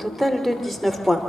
total de 19 points.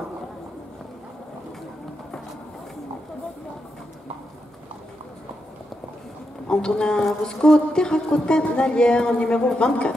Antonin Rosco, Terracotta Nalière, numéro 24.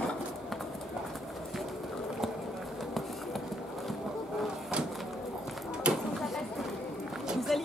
Vous allez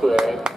squared